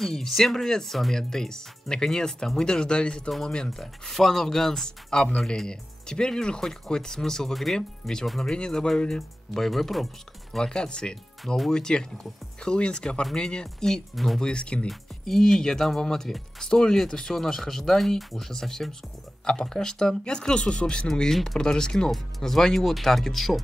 И всем привет, с вами я Дейс. Наконец-то мы дождались этого момента. Fun of Guns обновление. Теперь вижу хоть какой-то смысл в игре, ведь в обновлении добавили боевой пропуск, локации, новую технику, хэллоуинское оформление и новые скины. И я дам вам ответ. Стоит ли это все наших ожиданий, уже совсем скоро. А пока что я открыл свой собственный магазин по продаже скинов. Название его Target Shop.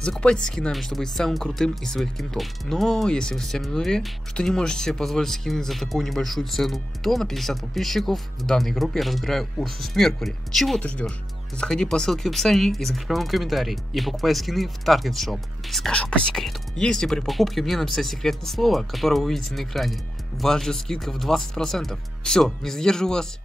Закупайте скинами, чтобы быть самым крутым из своих кентов. Но если вы совсем на нуле, что не можете себе позволить скины за такую небольшую цену, то на 50 подписчиков в данной группе я разыграю Урсус Меркури. Чего ты ждешь? Заходи по ссылке в описании и закрепленном комментарии и покупай скины в Target Shop. И скажу по секрету. Если при покупке мне написать секретное слово, которое вы видите на экране, вас ждет скидка в 20%. Все, не задерживаю вас,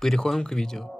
переходим к видео.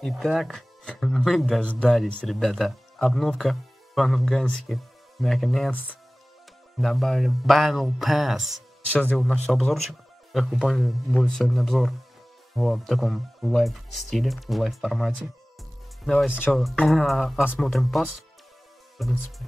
Итак, мы дождались, ребята. Обновка в Гансике. Наконец добавили Battle Pass. Сейчас сделаю на все обзорчик. Как вы поняли, будет сегодня обзор в таком live стиле, в live формате. Давайте сначала осмотрим пас. В принципе.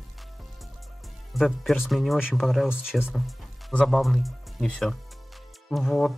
Вот этот перс мне не очень понравился, честно. Забавный, и все. Вот,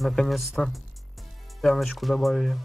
наконец-то, пяночку добавили.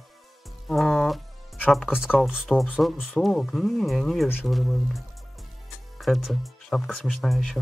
А, шапка скаут, стоп, стоп, стоп, не, я не верю, что его добавили. Какая-то шапка смешная еще.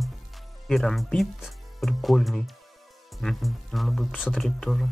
И рамбит прикольный. Угу. Надо будет посмотреть тоже.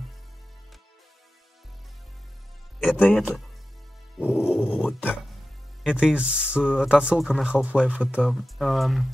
Это это. О, да. Это из это отсылка на Half-Life. Это эм,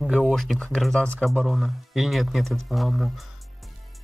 ГОшник, гражданская оборона. Или нет, нет, это, по-моему...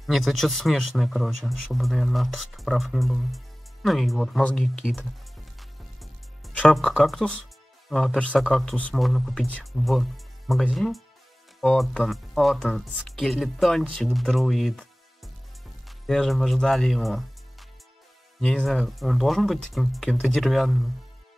Нет, это что-то смешанное, короче, чтобы, наверное, авторских прав не было. Ну и вот мозги какие-то. Шапка кактус. А, перса кактус можно купить в магазине. Вот он, вот он, скелетончик друид. Где же мы ждали его? Я не знаю, он должен быть таким каким-то деревянным.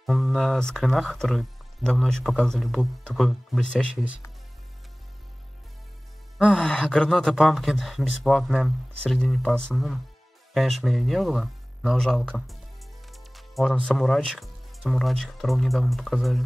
Он на скринах, которые давно еще показывали, был такой блестящий весь. Ах, граната Pumpkin бесплатная в середине паса. Ну, конечно, меня не было, но жалко. Вот он, самурайчик. Самурайчик, которого недавно показали.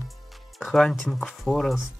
Haunting Forest.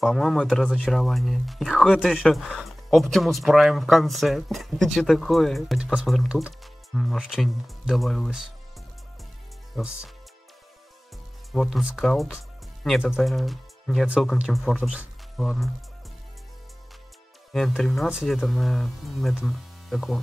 По-моему, это разочарование. И какое-то еще Optimus Prime в конце. Это что такое? Давайте посмотрим тут. Может, что-нибудь добавилось. Сейчас. Вот он, скаут. Нет, это не отсылка на Team Fortress. Ладно. N13 это на, этом такого.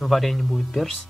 В арене будет перс.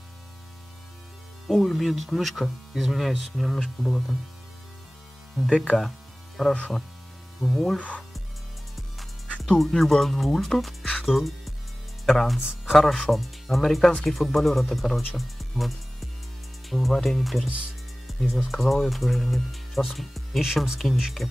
Ой, у меня тут мышка. Извиняюсь, у меня мышка была там. ДК. Хорошо. Вольф. Что, Иван Вульфов? Что? Транс. Хорошо. Американский футболер это, короче. Вот. В арене перс. Не знаю, сказал я это уже нет. Сейчас ищем скинчики.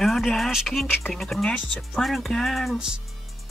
О, да, скинчики, наконец-то. Фараганс.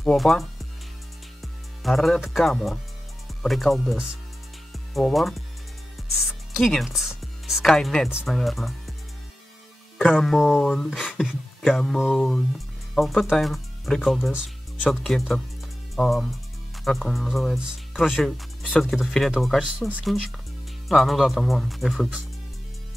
Опа. Ред Камо. Приколдес. Опа. Скинец. Скайнетс, наверное. Камон. Камон. Попытаем. Приколдес. Все-таки это... Um, как он называется? Короче, все-таки это фиолетового качества скинчик. А, ну да, там вон, FX.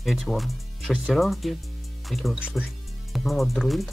Эти вон, шестеренки. Эти вот штучки. Ну вот, друид.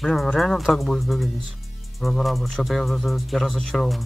Блин, он реально так будет выглядеть. Разраба. Что-то я, я, я разочарован.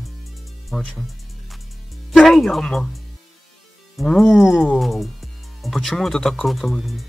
Очень. Damn! Воу! А почему это так круто выглядит?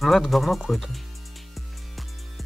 Ну это говно какое-то.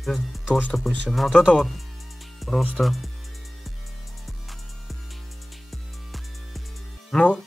Это тоже такое все. Ну вот это вот просто... Ну,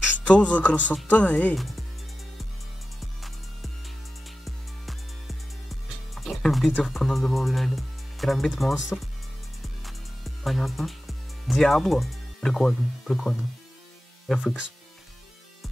что за красота, эй? Битов понадобавляли. Керамбит монстр. Понятно. Диабло. Прикольно, прикольно. FX.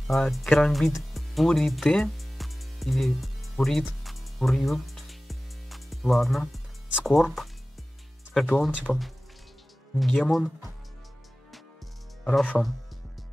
А, керамбит Пурите. Или Пурит. Пурют. Ладно. Скорб. Скорпион, типа. Гемон. Хорошо.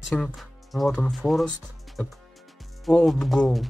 Тинг. Вот он, Форест. Так. Old Gold.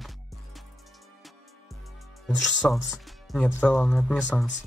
Это же Санс. Нет, это ладно, это не Санс.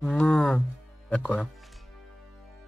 Ну, такое.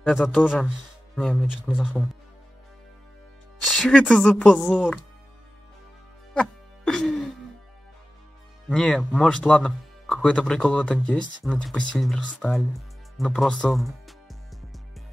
Это тоже... Не, мне что-то не зашло. Че это за позор? Не, может, ладно, какой-то прикол в этом есть, ну, типа, сильвер сталь. Ну, просто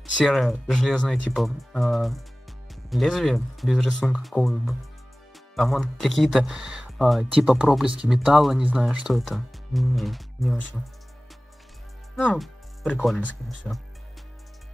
серое, железное, типа, э, лезвие без рисунка какого-либо. Там вон какие-то э, типа проблески металла, не знаю, что это. Не, не очень. Ну, прикольно скин, все.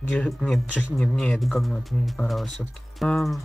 Нет, нет, нет, это говно, мне не понравилось все-таки. Эм,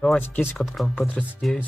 давайте кейсик откроем, P39.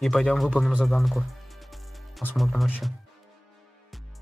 И пойдем выполним заданку. Посмотрим вообще.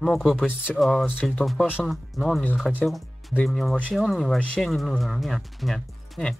Мог выпасть э, Skeleton Fashion, но он не захотел. Да и мне вообще он мне вообще не нужен. Не, не, не.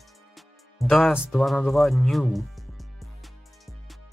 Dust 2 на 2 New.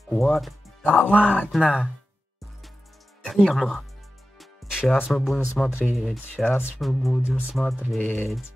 What? Да ладно! Прямо. Сейчас мы будем смотреть. Сейчас мы будем смотреть.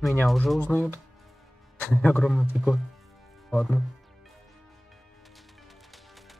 Меня уже узнают. Огромный прикол. Ладно.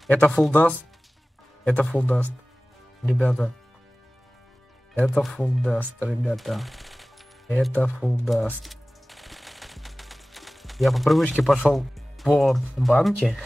Это dust. Это dust. Ребята. Это dust, ребята. Это dust. Я по привычке пошел по банке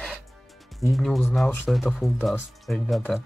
и не узнал, что это dust, ребята.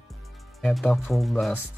Это dust.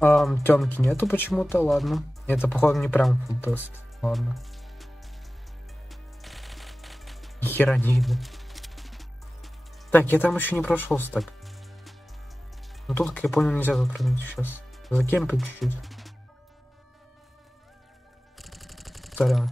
А, темки нету почему-то, ладно. Это, походу, не прям dust. Ладно. Хера не видно. Так, я там еще не прошел так. Ну тут, как я понял, нельзя запрыгнуть сейчас. Закемпить чуть-чуть. Сорян.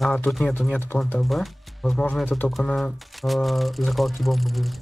А, тут нету, нету планта Б. Возможно, это только на э, закладке бомбы будет.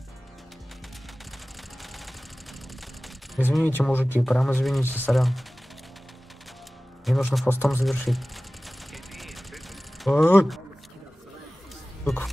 Извините, мужики, прям извините, сорян. Мне нужно хвостом завершить. Как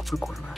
прикольно.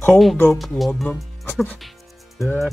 Hold up, ладно. так.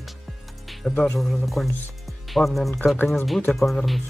Когда же уже закончится? Ладно, наверное, конец будет, я к вам вернусь.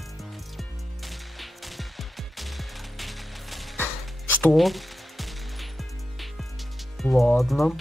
Что? Ладно.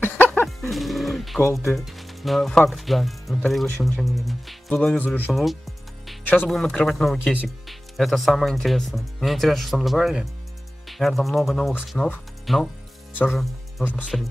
Колпи. Ну, факт, да. Натали вообще ничего не видно. Туда не завершено. Ну, сейчас будем открывать новый кейсик. Это самое интересное. Мне интересно, что там добавили. Наверное, много новых скинов, но все же нужно посмотреть.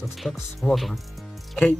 Так, так, вот он. Окей.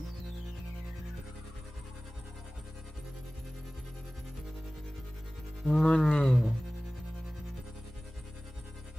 Ну не.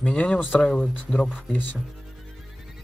Меня не устраивает дроп в кейсе.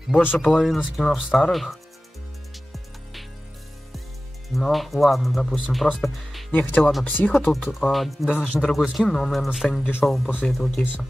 Больше половины скинов старых. Но ладно, допустим, просто... Не, хотя ладно, психа тут э, достаточно дорогой скин, но он, наверное, станет дешевым после этого кейса.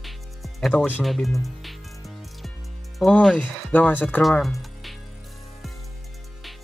Это очень обидно. Ой, давайте открываем.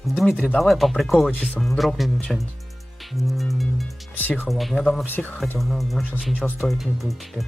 Дмитрий, давай по приколу чисто, дропни мне что-нибудь. Психа, ладно. Я давно психа хотел, но он сейчас ничего стоить не будет теперь.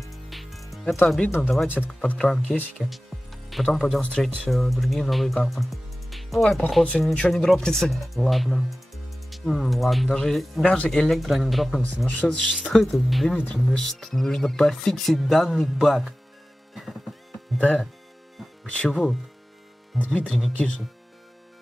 Это обидно, давайте подкроем кейсики. Потом пойдем встретить э, другие новые карты. Ой, походу сегодня ничего не дропнется. Ладно. М, ладно, даже, даже электро не дропнулся. Ну что, что это, Дмитрий? Ну что, нужно пофиксить данный баг. Да. Чего? Дмитрий Никишин.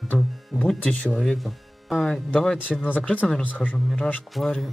Ну, будьте человеком. А, давайте на закрытый, наверное, схожу. Мираж, Квари.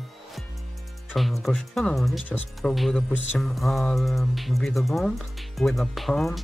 Что, у нас больше нового нет? Сейчас попробую, допустим, uh, with a bomb, with a pump.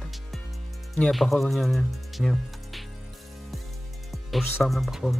Не, походу, не, не, не. То же самое, походу.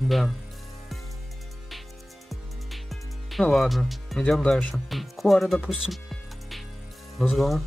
Да. Ну ладно, идем дальше. Квари, допустим. Let's go.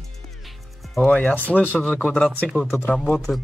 Ой, я слышу, что квадроцикл тут работает.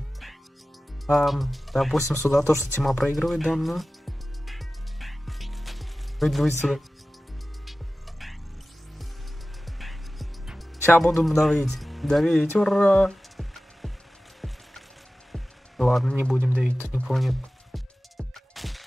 Um, допустим, сюда то, что Тима проигрывает данную. Сюда. Сейчас буду давить. Давить, ура! Ладно, не будем давить, тут никого нет.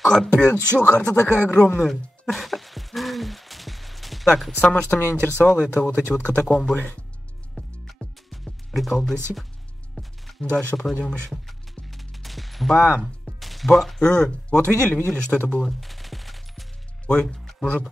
Капец, что карта такая огромная? Так, самое, что меня интересовало, это вот эти вот катакомбы. Приколдесик. Дальше пройдем еще. Бам! Ба... Э! Вот видели, видели, что это было? Ой, мужик.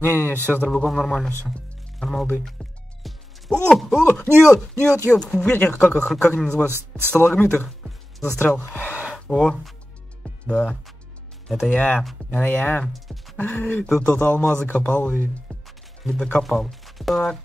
Не-не-не, все с дробовиком нормально все. Нормал бы. О, о, нет, нет, я этих, как, их- как они называются, сталагмитах застрял. О, да, это я, это я. Тут тот алмазы копал и не докопал. Так.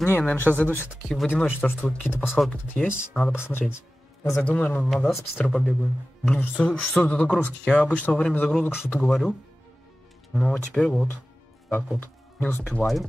Не, наверное, сейчас зайду все-таки в одиночку, потому что какие-то пасхалки тут есть, надо посмотреть. Я зайду, наверное, на даст, быстро побегаю. Блин, что, что это загрузки? Я обычно во время загрузок что-то говорю, но теперь вот, так вот, не успеваю.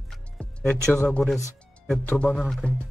Это что за огурец? Это труба, какая-нибудь.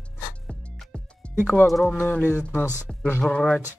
Тыква огромная лезет нас жрать.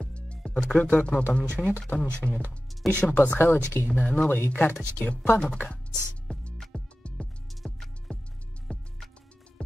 Открытое окно, там ничего нету, там ничего нету. Ищем пасхалочки на новые карточки Панамка.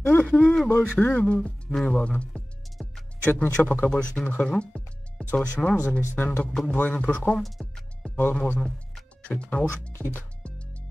Машина. Ну и ладно. Что-то ничего пока больше не нахожу. С овощи можем залезть? Наверное, только двойным прыжком. Возможно. Что это? Наушники какие-то.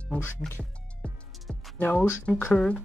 Наушники. Наушники.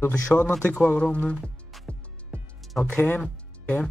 Тут еще одна тыква огромная. Окей. Окей.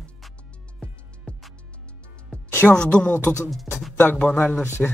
Я уж думал, тут так банально все.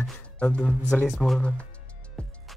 Залезть можно.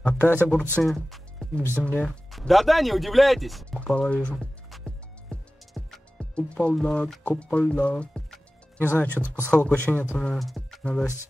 Опять огурцы в земле. Да-да, не удивляйтесь. Купола вижу. Купола, купола. Не знаю, что-то пасхалок вообще нету на, на Дасте.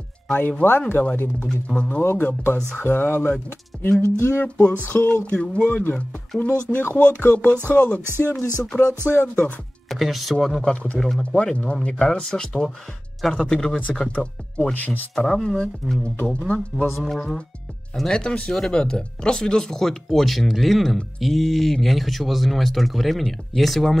А Иван говорит, будет много пасхалок. И где пасхалки, Ваня? У нас нехватка пасхалок 70%. Я, конечно, всего одну катку отыграл на кваре, но мне кажется, что карта отыгрывается как-то очень странно, неудобно, возможно. А на этом все, ребята. Просто видос выходит очень длинным, и я не хочу вас занимать столько времени. Если вам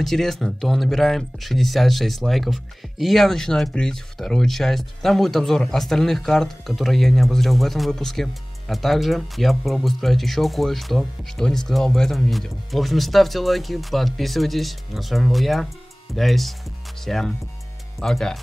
интересно, то набираем 66 лайков, и я начинаю пилить вторую часть. Там будет обзор остальных карт, которые я не обозрел в этом выпуске. А также я попробую исправить еще кое-что, что не сказал в этом видео. В общем, ставьте лайки, подписывайтесь. Ну, с вами был я, Дайс. Всем пока.